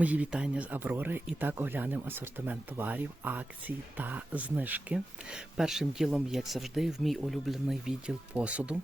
Мої вітання з Аврори. І так оглянемо асортимент товарів, акцій та знижки. Першим ділом, як завжди, в мій улюблений відділ посуду.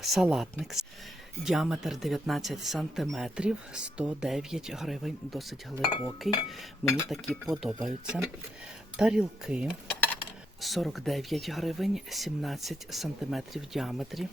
Салатник. Діаметр 19 сантиметрів, 109 гривень, досить глибокий. Мені такі подобаються. Тарілки 49 гривень, 17 сантиметрів в діаметрі.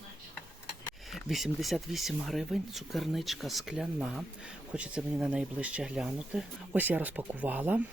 88 гривень, цукерничка скляна. Хочеться мені на неї ближче глянути. Ось я розпакувала.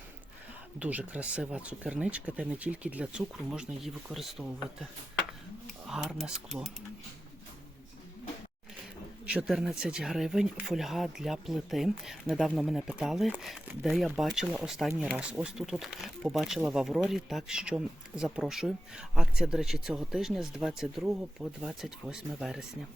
Дуже красива цукерничка, та не тільки для цукру можна її використовувати. Гарне скло. 14 гривень фольга для плити. Недавно мене питали, де я бачила останній раз. Ось тут от побачила в Аврорі, так що запрошую. Акція, до речі, цього тижня з 22 по 28 вересня.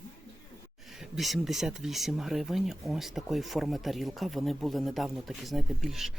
88 гривень. Ось такої форми тарілка. Вони були недавно такі, знаєте, більш,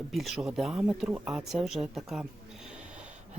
більшого діаметру, а це вже така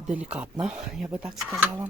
делікатна, я би так сказала.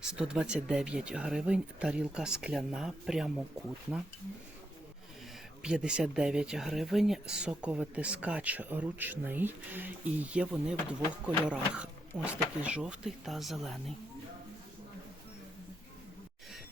129 гривень, тарілка скляна, прямокутна. 59 гривень, соковитискач ручний. І є вони в двох кольорах. Ось такий жовтий та зелений.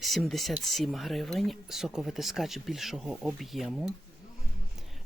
77 гривень, соковитискач більшого об'єму.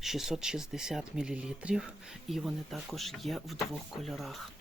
660 мл. І вони також є в двох кольорах.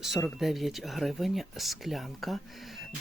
49 гривень склянка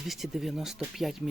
295 мл.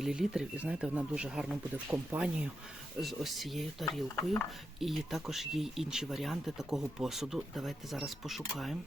І знаєте, вона дуже гарно буде в компанію з ось цією тарілкою. І також є інші варіанти такого посуду. Давайте зараз пошукаємо.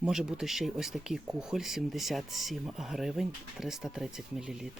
Може бути ще й ось такий кухоль 77 гривень 330 мл.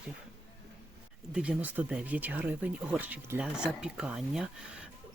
99 гривень горщик для запікання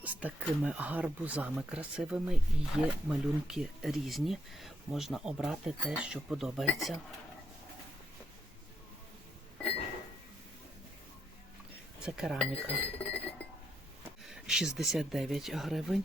з такими гарбузами красивими. І є малюнки різні. Можна обрати те, що подобається. Це кераміка. 69 гривень.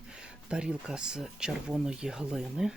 Тарілка з червоної глини.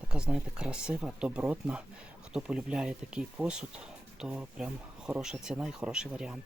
Така, знаєте, красива, добротна. Хто полюбляє такий посуд, то прям хороша ціна і хороший варіант.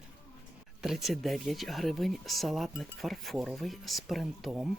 39 гривень салатник фарфоровий з принтом.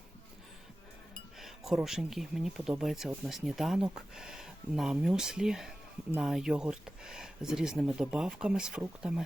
Хорошенький, мені подобається от на сніданок, на мюслі, на йогурт з різними добавками, з фруктами.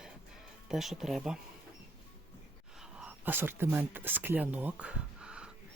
Те, що треба. Асортимент склянок.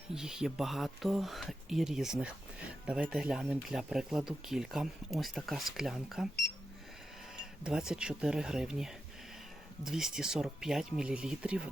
Їх є багато і різних. Давайте глянемо для прикладу кілька. Ось така склянка. 24 гривні. 245 мл,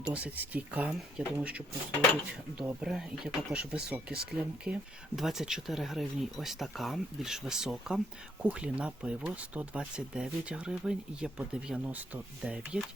досить стійка. Я думаю, що прослужить добре. Є також високі склянки. 24 гривні ось така, більш висока. Кухлі на пиво 129 гривень, є по 99.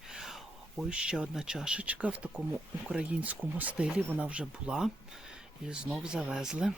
Ось ще одна чашечка в такому українському стилі. Вона вже була. І знов завезли.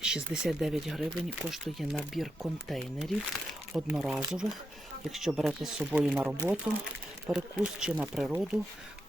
69 гривень коштує набір контейнерів одноразових. Якщо берете з собою на роботу, перекус чи на природу,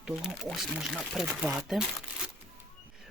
то ось можна придбати.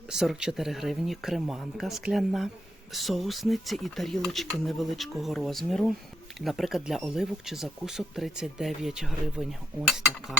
44 гривні креманка скляна, соусниці і тарілочки невеличкого розміру. Наприклад, для оливок чи закусок 39 гривень. Ось така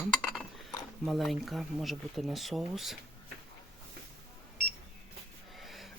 маленька, може бути на соус.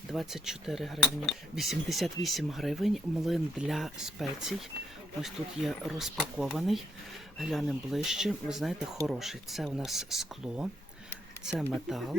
24 гривні. 88 гривень. Млин для спецій. Ось тут є розпакований. Глянемо ближче. Ви знаєте, хороший. Це у нас скло, це метал.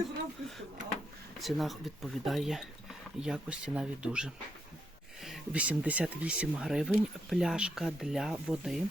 Ціна відповідає якості навіть дуже. 88 гривень пляшка для води.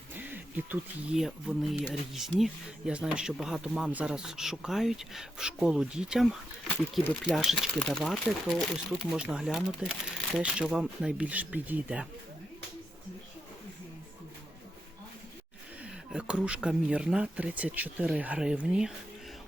І тут є вони різні. Я знаю, що багато мам зараз шукають в школу дітям, які би пляшечки давати, то ось тут можна глянути те, що вам найбільш підійде. Кружка мірна 34 гривні.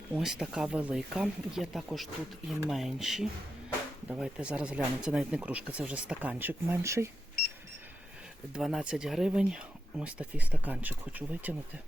Ось така велика. Є також тут і менші. Давайте зараз глянемо. Це навіть не кружка, це вже стаканчик менший. 12 гривень. Ось такий стаканчик хочу витягнути.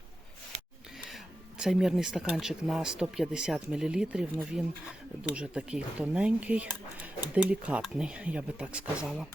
Цей мірний стаканчик на 150 мл, але він дуже такий тоненький, делікатний, я би так сказала.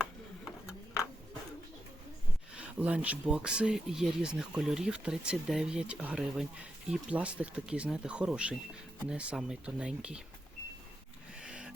Ланчбокси є різних кольорів 39 гривень. І пластик такий, знаєте, хороший, не самий тоненький.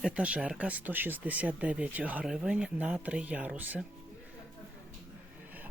Етажерка 169 гривень на три яруси.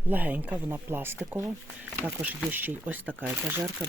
Легенька, вона пластикова. Також є ще й ось така етажерка.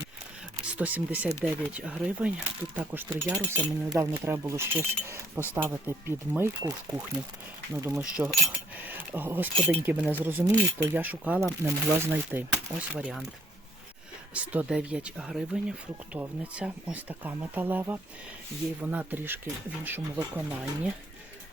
179 гривень. Тут також три яруси. Мені недавно треба було щось поставити під мийку в кухню. Ну, думаю, що господинки мене зрозуміють, то я шукала, не могла знайти. Ось варіант. 109 гривень, фруктовниця, ось така металева. Є вона трішки в іншому виконанні.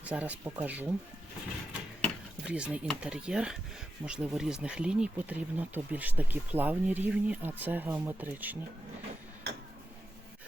Зараз покажу. В різний інтер'єр, можливо, різних ліній потрібно, то більш такі плавні рівні, а це геометричні.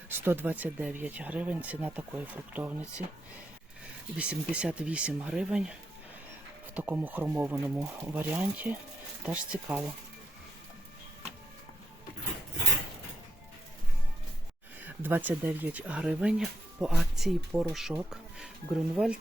129 гривень ціна такої фруктовниці. 88 гривень в такому хромованому варіанті. Теж цікаво. – 29 гривень по акції порошок Грюнвальд.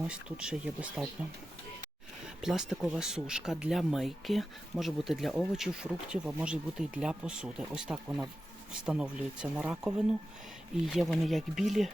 Ось тут ще є достатньо. Пластикова сушка для мийки. Може бути для овочів, фруктів, а може бути і для посуди. Ось так вона встановлюється на раковину. І є вони як білі,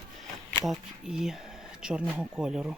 так і чорного кольору.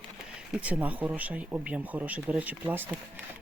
І ціна хороша, і об'єм хороший. До речі, пластик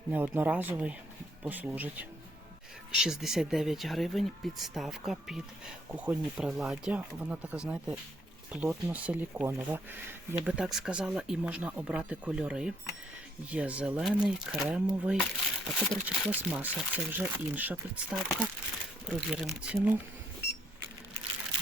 не одноразовий, послужить. 69 гривень підставка під кухонні приладдя. Вона така, знаєте, плотно силіконова. Я би так сказала, і можна обрати кольори. Є зелений, кремовий, а це, до речі, пластмаса. Це вже інша підставка. Провіримо ціну.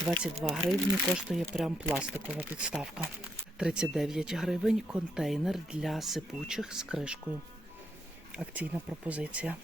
22 гривні коштує прям пластикова підставка. 39 гривень контейнер для сипучих з кришкою. Акційна пропозиція.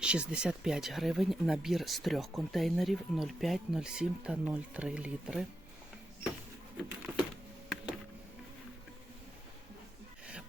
65 гривень набір з трьох контейнерів 0,5, 0,7 та 0,3 літри.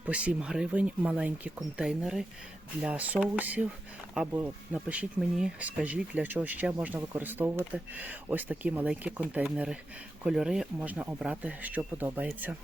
По 7 гривень маленькі контейнери для соусів. Або напишіть мені, скажіть, для чого ще можна використовувати ось такі маленькі контейнери. Кольори можна обрати, що подобається.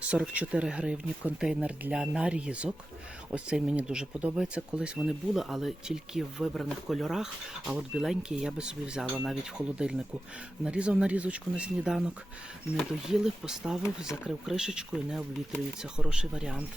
44 гривні контейнер для нарізок. Ось цей мені дуже подобається. Колись вони були, але тільки в вибраних кольорах. А от біленькі я би собі взяла навіть в холодильнику. Нарізав нарізочку на сніданок, не доїли, поставив, закрив кришечкою, не обвітрюється. Хороший варіант.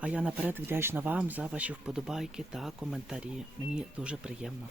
А я наперед вдячна вам за ваші вподобайки та коментарі. Мені дуже приємно.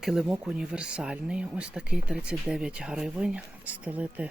Килимок універсальний, ось такий 39 гривень. Стелити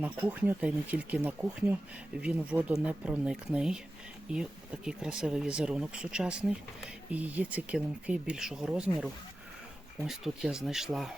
на кухню, та й не тільки на кухню. Він водонепроникний і такий красивий візерунок сучасний. І є ці килимки більшого розміру. Ось тут я знайшла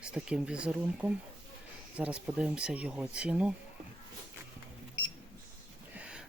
з таким візерунком. Зараз подивимося його ціну.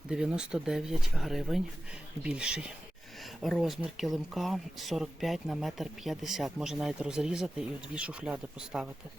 99 гривень більший. Розмір килимка 45 на метр 50. Можна навіть розрізати і в дві шуфляди поставити.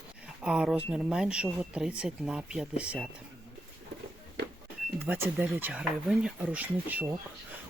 А розмір меншого 30 на 50. 29 гривень рушничок.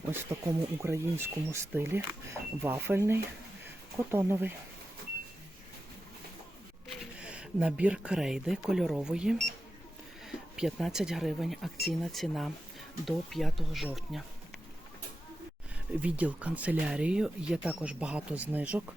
Ось в такому українському стилі. Вафельний, котоновий. Набір крейди кольорової. 15 гривень. Акційна ціна до 5 жовтня. Відділ канцелярії є також багато знижок.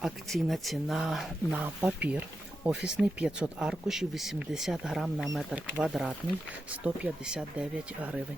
Акційна ціна на папір. Офісний 500 аркушів, 80 грам на метр квадратний, 159 гривень.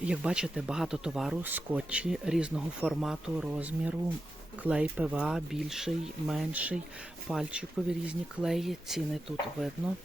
Як бачите, багато товару, скотчі різного формату, розміру, клей ПВА більший, менший, пальчикові різні клеї. Ціни тут видно.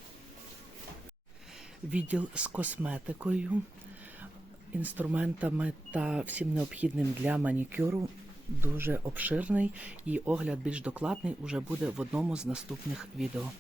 Відділ з косметикою, інструментами та всім необхідним для манікюру. Дуже обширний і огляд більш докладний уже буде в одному з наступних відео.